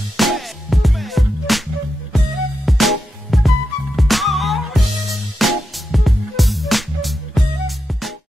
Bye.